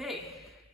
Okay,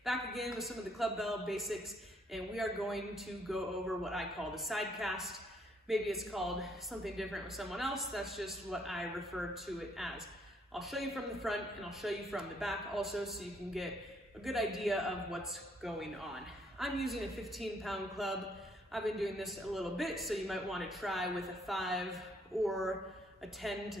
back again with some of the clubbell basics, and we are going to go over what I call the side cast. Maybe it's called something different with someone else. That's just what I refer to it as. I'll show you from the front and I'll show you from the back also so you can get a good idea of what's going on. I'm using a 15 pound club. I've been doing this a little bit, so you might want to try with a five or a 10 to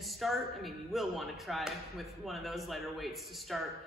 start. I mean, you will want to try with one of those lighter weights to start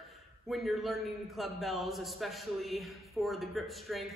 when you're learning clubbells, especially for the grip strength,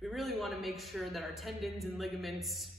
we really want to make sure that our tendons and ligaments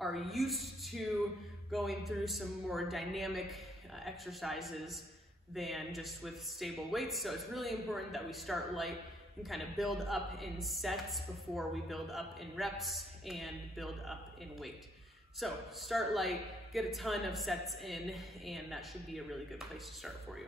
are used to going through some more dynamic uh, exercises than just with stable weights. So it's really important that we start light and kind of build up in sets before we build up in reps and build up in weight. So start light, get a ton of sets in, and that should be a really good place to start for you.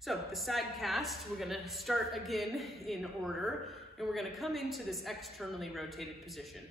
So the side cast, we're gonna start again in order, and we're gonna come into this externally rotated position.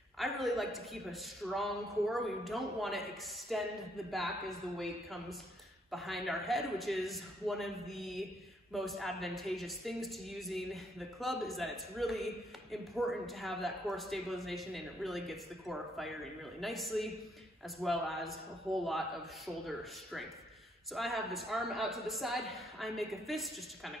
I really like to keep a strong core. We don't wanna extend the back as the weight comes behind our head, which is one of the most advantageous things to using the club is that it's really important to have that core stabilization and it really gets the core firing really nicely, as well as a whole lot of shoulder strength. So I have this arm out to the side. I make a fist just to kind of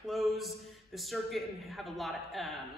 close the circuit and have a lot of um,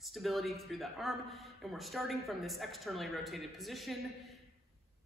stability through that arm. And we're starting from this externally rotated position.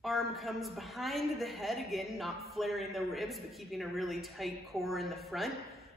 Arm comes behind the head, again, not flaring the ribs, but keeping a really tight core in the front.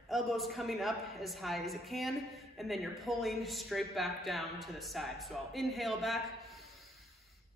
Elbows coming up as high as it can, and then you're pulling straight back down to the side. So I'll inhale back,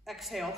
exhale,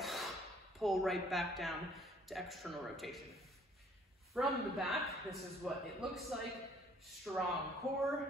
pull right back down to external rotation. From the back, this is what it looks like. Strong core.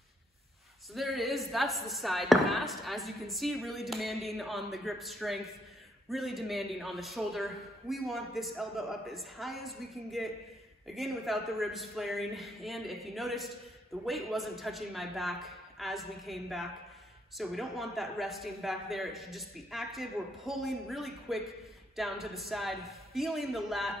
So there it is, that's the side cast. As you can see, really demanding on the grip strength, really demanding on the shoulder. We want this elbow up as high as we can get, again, without the ribs flaring. And if you noticed, the weight wasn't touching my back as we came back. So we don't want that resting back there. It should just be active. We're pulling really quick down to the side, feeling the lat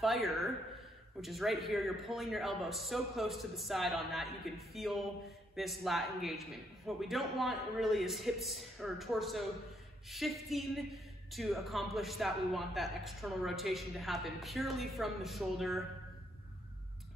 fire, which is right here. You're pulling your elbow so close to the side on that, you can feel this lat engagement. What we don't want really is hips or torso shifting to accomplish that. We want that external rotation to happen purely from the shoulder,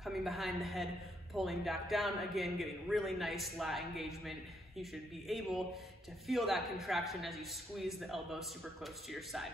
coming behind the head, pulling back down, again, getting really nice lat engagement. You should be able to feel that contraction as you squeeze the elbow super close to your side.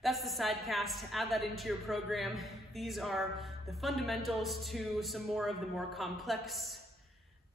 That's the side cast, add that into your program. These are the fundamentals to some more of the more complex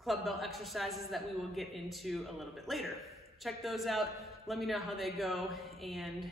clubbell exercises that we will get into a little bit later. Check those out, let me know how they go, and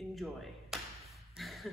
enjoy.